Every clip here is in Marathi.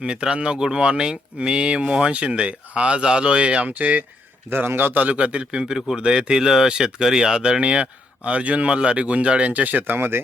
मित्रांनो गुड मॉर्निंग मी मोहन शिंदे. आज आलो आहे आमचे धरणगाव तालुक्यातील पिंपरी खुर्द येथील शेतकरी आदरणीय अर्जुन मल्हारी गुंजाळ यांच्या शेतामध्ये.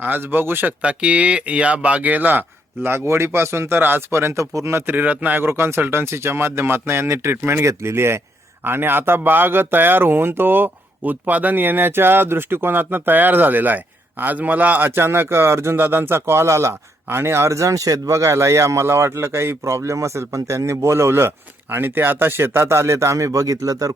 आज बघू शकता की या बागेला लागवडीपासून तर आजपर्यंत पूर्ण त्रिरत्न ॲग्रो कन्सल्टन्सीच्या माध्यमातून यांनी ट्रीटमेंट घेतलेली आहे. आणि आता बाग तयार होऊन तो उत्पादन येण्याच्या दृष्टिकोनातनं तयार झालेला आहे. आज मला अचानक अर्जुनदादांचा कॉल आला. आणि अर्जंट शेत बघायला या मला वाटलं काही प्रॉब्लेम असेल पण त्यांनी बोलवलं. आणि ते आता शेतात आले तर आम्ही बघितलं तर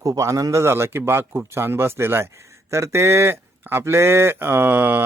खूप आनंद झाला की बाग खूप छान बसलेला आहे. तर ते आपले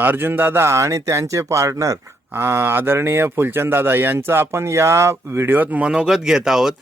अर्जुनदादा आणि त्यांचे पार्टनर आदरणीय फुलचंद दादा यांचं आपण या व्हिडिओत मनोगत घेत आहोत.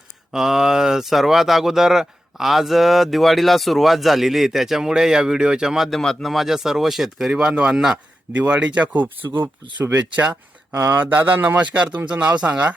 सर्वात अगोदर आज दिवाळीला सुरुवात झालेली त्याच्यामुळे या व्हिडिओच्या माध्यमातून माझ्या सर्व शेतकरी बांधवांना दिवाळीच्या खूप खूप शुभेच्छा. अ, दादा नमस्कार. तुमचं नाव सांगा.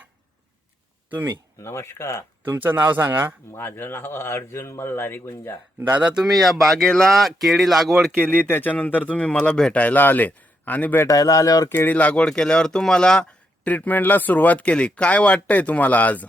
तुम्ही. नमस्कार. तुमचं नाव सांगा. माझं नाव अर्जुन मल्हारी गुंजा. दादा तुम्ही या बागेला केळी लागवड केली. त्याच्यानंतर तुम्ही मला भेटायला आले. आणि भेटायला आल्यावर केळी लागवड केल्यावर तुम्हाला ट्रीटमेंटला सुरुवात केली. काय वाटतंय तुम्हाला आज?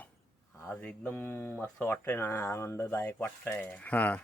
आज एकदम मस्त वाटतंय ना. आनंददायक वाटतंय. हा.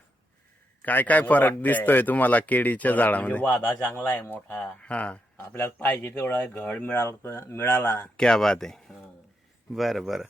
काय काय चांगलं फरक वाटतंय. दिसतोय तुम्हाला केळीच्या म्हणजे झाडामध्ये? वादा चांगला आहे मोठा. हा. आपल्याला पाहिजे तेवढा घड मिळाला मिळाला. क्या बात आहे. हं. बरं बरं.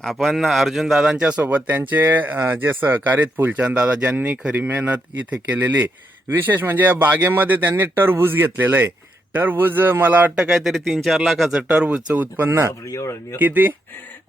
आपण अर्जुन दादांच्या सोबत त्यांचे अं, जे सहकारीत फुलचंद दादा ज्यांनी खरी मेहनत इथे केलेली आहे. विशेष म्हणजे या बागेमध्ये त्यांनी टरबूज घेतलेलं आहे. टरबूज मला वाटतं काहीतरी तीन चार लाखाचं टरबूजचं उत्पन्न. एवढं. किती?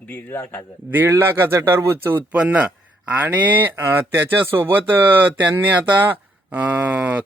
दीड लाखाचं. दीड लाखाचं टरबूजचं उत्पन्न. आणि त्याच्यासोबत त्यांनी आता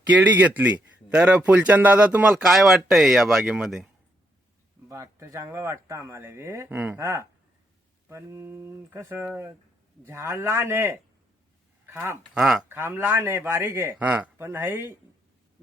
केळी घेतली. तर फुलचंद दादा तुम्हाला काय वाटतंय या बागेमध्ये? बाग तर चांगलं वाटतं आम्हाला बी. हा. पण कसं झाड लहान आहे. खांब. हा. खांब लहान आहे बारीक आहे. हा. पण हे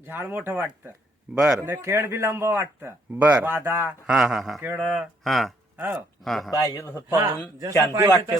झाड मोठं वाटतं. बर. न खेळ बी लंब वाटतं. बर. वादा हा हा हा. केळ. हा. हो. हा हा. पाहिजे हा, शांती वाटते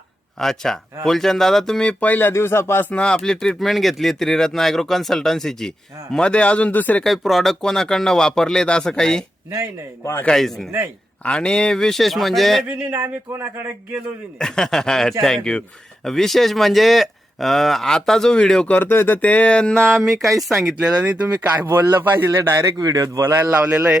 अच्छा. फुलचंद दादा तुम्ही पहिल्या दिवसापासून आपली ट्रीटमेंट घेतली त्रिरत्न अॅग्रो कन्सल्टन्सीची हा. मध्ये अजून दुसरे काही प्रॉडक्ट कोणाकडनं वापरलेत असं काही? नाही नाही काहीच नाही. आणि विशेष म्हणजे वापरले बी नाही आणि आम्ही कोणाकडे गेलो बी नाही थँक्यू विशेष म्हणजे अं, आता जो व्हिडिओ करतोय तर त्यांना मी काहीच सांगितलेलं नाही. तुम्ही काय बोललं पाहिजे डायरेक्ट व्हिडिओत बोलायला लावलेलं आहे.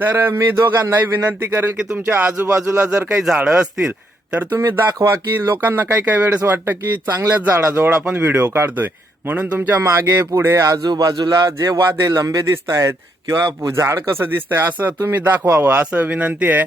तर मी दोघांनाही विनंती करेल की तुमच्या आजूबाजूला जर काही झाडं असतील तर तुम्ही दाखवा की लोकांना काही काही वेळेस वाटतं की चांगल्याच झाडाजवळ आपण व्हिडिओ काढतोय. म्हणून तुमच्या मागे पुढे आजूबाजूला जे वादे लंबे दिसत आहेत किंवा झाड कसं दिसतंय असं तुम्ही दाखवावं असं विनंती आहे.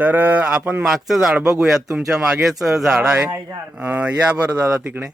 तर आपण मागचं झाड बघूयात. तुमच्या मागेच झाड आहे. या बरं दादा तिकडे.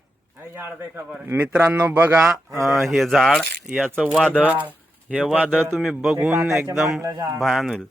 मित्रांनो बघा हे झाड याचं वाद. हे वाद तुम्ही बघून एकदम. भयान होईल.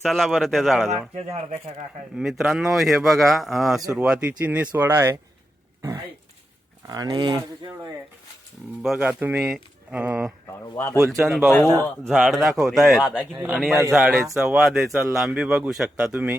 चला बरं त्या झाडाजवळ मागचे झाड देखा काका मित्रांनो हे बघा अं, सुरुवातीची निसवड आहे. आणि झाड केवढं आहे बघा तुम्ही अं, फुलचंद भाऊ झाड. दाखवतायत आणि या. झाडेचा वादेचा लांबी बघू शकता तुम्ही.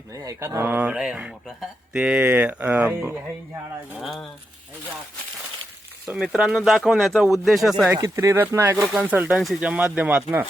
ते अं. हा. झाड. तर मित्रांनो दाखवण्याचा उद्देश असा आहे की त्रिरत्न अॅग्रो कन्सल्टन्सीच्या माध्यमातून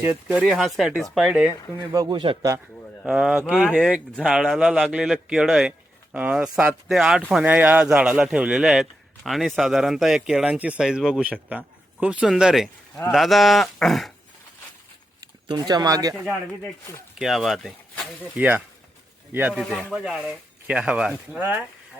शेतकरी हा सॅटिस्फाईड आहे. तुम्ही बघू शकता अं, की हे झाडाला लागलेलं केळ आहे. अं, सात ते आठ फण्या या झाडाला ठेवलेल्या आहेत. आणि साधारणतः या केळांची साईज बघू शकता. खूप सुंदर आहे. दादा तुमच्या मागे झाड देखते. क्या बात आहे. या. या तिथे. लंब झाड आहे. क्या बात?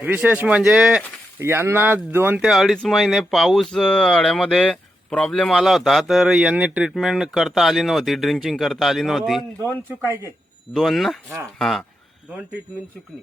विशेष म्हणजे यांना दोन ते अडीच महिने पाऊस अं, अड्यामध्ये प्रॉब्लेम आला होता. तर यांनी ट्रीटमेंट करता आली नव्हती ड्रिंचिंग करता आली नव्हती. दोन दोन चुकायचे दोन ना? हा. हा. दोन ट्रीटमेंट चुकली.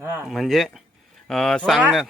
हा. म्हणजे अं, सांगण्यात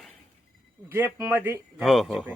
गेपमध्ये हो हो हो.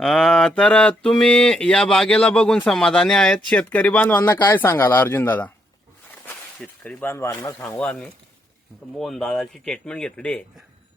अं, तर तुम्ही या बागेला बघून समाधानी आहेत. शेतकरी बांधवांना काय सांगाल अर्जुन दादा? शेतकरी बांधवांना सांगू आम्ही. मोहन दादाची ट्रीटमेंट घेतली.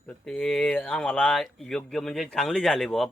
तर ते आम्हाला योग्य म्हणजे चांगली झाली बुवा.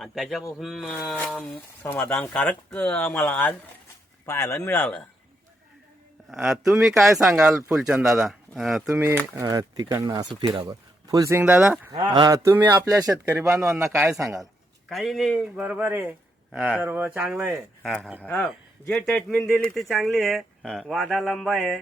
आणि त्याच्यापासून अं, समाधानकारक आम्हाला आज पाहायला मिळालं. अं, तुम्ही काय सांगाल फुलचंद दादा? अं, तुम्ही अं, तिकडनं असं फिरावं फुलसिंग दादा अं, तुम्ही आपल्या शेतकरी बांधवांना काय सांगाल? काही नाही बरोबर आहे. हा, सर्व चांगलं आहे. हा, हा, हा. हो. जे ट्रीटमेंट दिली ती चांगली हा. आहे वादा लंबा आहे.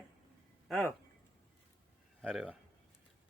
हो. अरे वा.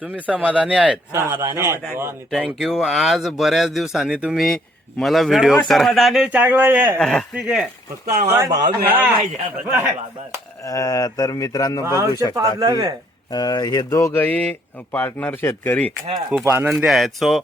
तुम्ही समाधानी आहेत. समाधानी आहे बुवा आम्ही. थँक्यू आज बऱ्याच दिवसांनी तुम्ही मला व्हिडिओ करा. समाधानी चांगलं आहे. ठीक आहे. फक्त आम्हाला भाव मिळाला हा. पाहिजे आता. त्याला. बस. अ, तर मित्रांनो बघू भावचे शकता problem की आहे. अ, हे दोघही पार्टनर शेतकरी हा. खूप आनंदी आहेत. सो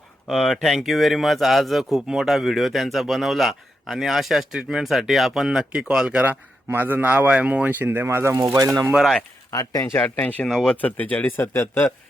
थँक्यू व्हेरी मच आज खूप मोठा व्हिडिओ त्यांचा बनवला. आणि अशाच ट्रीटमेंटसाठी आपण नक्की कॉल करा. माझं नाव आहे मोहन शिंदे. माझा मोबाईल नंबर आहे अठ्ठ्याऐंशी अठ्ठ्याऐंशी नव्वद सत्तेचाळीस सत्याहत्तर.